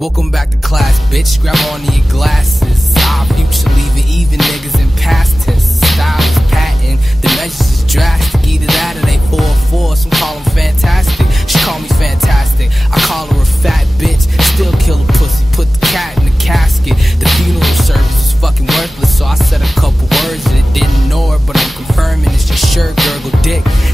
Welcome back to class, bitch. Grab on to your glasses. Our future leaving even niggas in past tense. Style is patent, the measures is drastic. Either that or they 4-4. Some call them fantastic. She call me fantastic. I call her a fat bitch. Still kill a pussy. Put the cat in the casket. The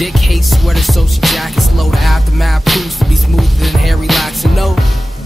dick hates sweaters, so she jackets slow. The aftermath proves to be smoother than hair relaxing. No.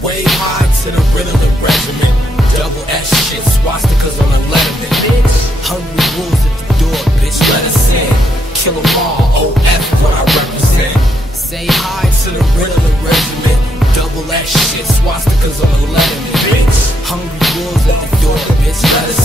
Way high to the Ritalin regiment. Double S shit, swastikas on a letterman. Bitch, Hungry wolves at the door, bitch. let us in. Kill 'em all, OF what I represent. Say hi To the Ritalin regiment. Double S shit, swastikas on a letterman. Bitch, Hungry wolves at the door, bitch. let us in.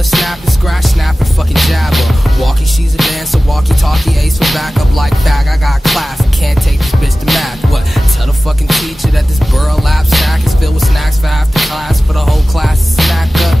Wanna snap and scratch, snap and fucking jabber. Walkie, she's a dancer, walkie talkie, ace for backup like bag. I got class, can't take this bitch to math. What? Tell the fucking teacher that this burlap sack is filled with snacks for after class for the whole class to snack up.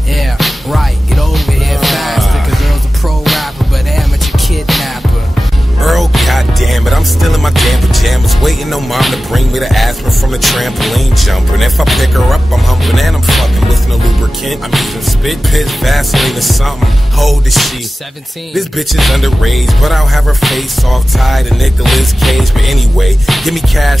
Yeah, right, get over here faster, cause girl's a pro rapper, but amateur kidnapper. Earl, goddamn it, I'm still in my damn pajamas, waiting on mom to bring me the aspirin from the trampoline jumper. And if I pick her up, I'm humping and I'm fucking with no lubricant. I'm using spit, piss, Vaseline, or something. Hold the she. 17. This bitch is underage, but I'll have her face off tied to Nicolas Cage. But anyway, give me cash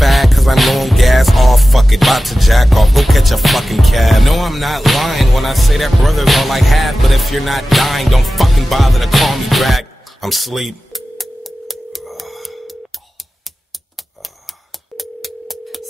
fat, cause I'm low on gas. Oh, fuck it, about to jack off. Go catch a fucking cab. No, I'm not lying when I say that brother's all I have. But if you're not dying, don't fucking bother to call me back. I'm sleep.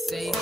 Say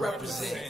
represent.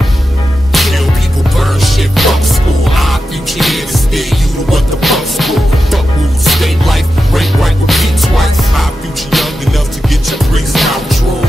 Kill people, burn shit, fuck school. Our future here to steer you to what the fuck school. Fuck rules, state life, rank right, repeat twice. Our future young enough to get your drinks out drool.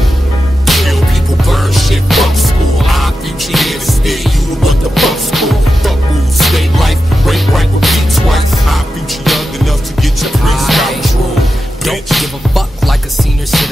Kill people, burn shit, fuck school. Our future here to steer you to what the fuck school. Fuck rules, state life, rank right, repeat twice. Our future young enough to get your drinks out drool. Don't give a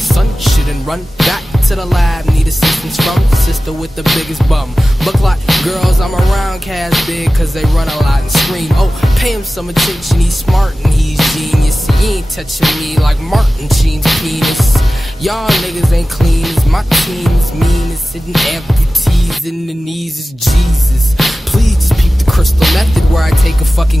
senior citizen. Shouldn't run back to the lab. Need assistance from sister with the biggest bum. Book like girls I'm around, cast big cause they run a lot and scream. Oh, pay him some attention. He's smart and he's genius. He ain't touching me like Martin Sheen's penis. Y'all niggas ain't clean as my team is mean as hitting amputees in the knees is Jesus. Please peep the crystal method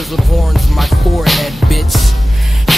chiseled horns in my forehead, bitch.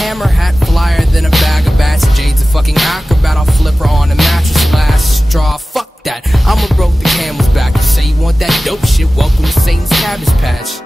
Hammer hat flyer, then a bag of bats. Jade's a fucking acrobat, I'll flip her on a mattress. Last straw, fuck that. I'ma broke the camel's back. You say you want that dope shit, welcome to Satan's Cabbage Patch.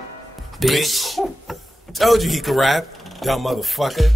Bitch. Bitch. Told you he could rap, dumb motherfucker.